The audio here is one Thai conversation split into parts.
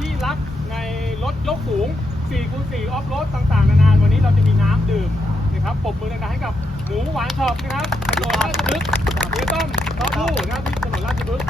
ที่รักในรถยกสูง4คูณ4ออฟโรดต่างๆ นานาวันนี้เราจะมีน้ำดื่มนะครับปรบมือดังๆให้กับหมูหวานช็อปนะครับถนนราชพฤกษ์มีต้มต้อผู้นะครับที่ถนนราชพฤกษ์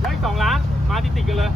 และอีกสองร้านมาติดๆกันเลย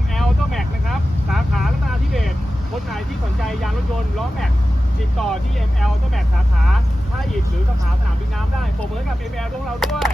ML เจ้แม็กนะครับ สาขาลัตนาธิเบศคนไหนที่สนใจยางรถยนต์ล้อแม็กติดต่อที่ ML เจ้แม็กสาขาท่าอิฐหรือสาขาสนามบินน้ำได้ปรบมือให้กับ ML ของเราด้วย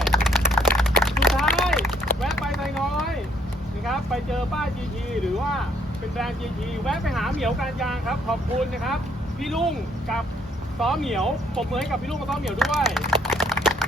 สุดท้ายแวะไปไซน้อยนะครับ ไปเจอป้าย GT หรือว่าเป็นแบรนด์ GT แวะไปหาเหมียวการยางครับ ขอบคุณนะครับ พี่ลุงกับซ้อเหมียวปรบมือให้กับพี่ลุงกับซ้อเหมียวด้วย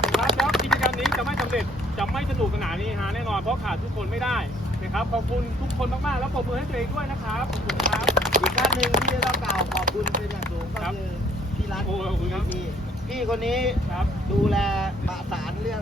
นะครับแล้วกิจกรรมนี้จะไม่สำเร็จจะไม่สนุกขนาดนี้ฮะแน่นอนเพราะขาดทุกคนไม่ได้นะครับขอบคุณทุกคนมากๆแล้วปรบมือให้ตัวเองด้วยนะครับขอบคุณครับอีกท่านหนึ่งที่จะต้องกล่าวขอบคุณเป็นอย่างสูงก็ครับคือพี่รัฐโอ้ขอบคุณครับพี่พี่ คนนี้ครับดูแลประสานเรื่อง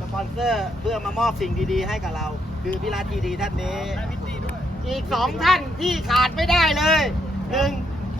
สปอนเซอร์เพื่อมามอบสิ่งดีๆ ให้กับเรา คือพี่รัฐทีดีท่านนี้อีกสองท่านที่ขาดไม่ได้เลยหนึ่ง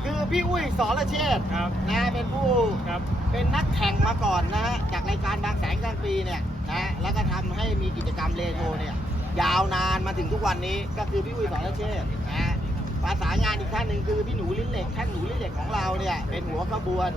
คือพี่อุ้ยสรเชษฐ์ครับนะเป็นผู้ครับเป็นนักแข่งมาก่อนนะฮะจากรายการบางแสนกลางปีเนี่ยนะแล้วก็ทำให้มีกิจกรรมเลโทเนี่ยยาวนานมาถึงทุกวันนี้ก็คือพี่อุ้ยสรเชษฐ์นะฮะประสานงานอีกท่านหนึ่งคือพี่หนูลิ้นเหล็กท่านหนูลิ้นเหล็กของเราเนี่ยเป็นหัวขบวน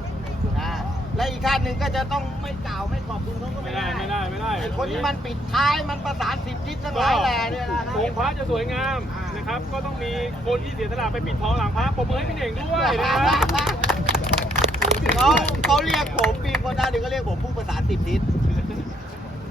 นะ และอีกท่านหนึ่งก็จะต้องไม่กล่าวไม่ขอบคุณเขาก็ไม่ไม่ได้ได้ไม่ได้ไม่ได้ไอ้คนที่มันปิดท้ายมันประสานสิบทิศทั้งหลายแหล่เนี่ยนะองค์พระจะสวยงามนะครับ ก็ต้องมีคนที่เสียสละไปปิดทองหลังพระปรบมือให้พี่เน่งด้วยนะครับเขาเขาเรียกผมมีคนหน้าหนึ่งก็เรียกผมผู้ประสานสิบทิศ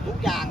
ทุกอย่าง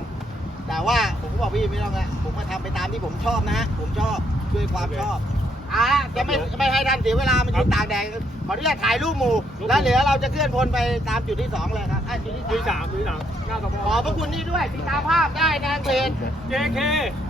แต่ว่าผมก็บอกพี่ไม่ต้องละผมมาทำไปตามที่ผมชอบนะฮะผมชอบด้วยความชอบอะจะไม่ไม่ให้ท่านเสียเวลามันยืนตากแดด ขออนุญาตถ่ายรูปหมู่แล้วเหลือเราจะเคลื่อนพลไปตามจุดที่สองเลยครับอะจุดที่จุดที่สามสามจุดที่สามหน้าสพขอบพระคุณนี่ด้วยติดตามภาพได้นะเพจ JK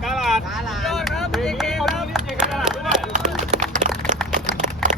กาลาดกาลาด ยอดครับ JK ครับ JK กาลาดด้วย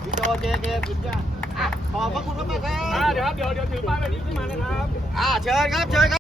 พี่โจเจเจสุดยอดอะขอบพระคุณมากๆครัอ่าบเดี๋ยวครับเดี๋ยวเดี๋ยวถือป้ายแบบนี้ขึ้นมานะครับ อ่าเชิญครับเชิญครับ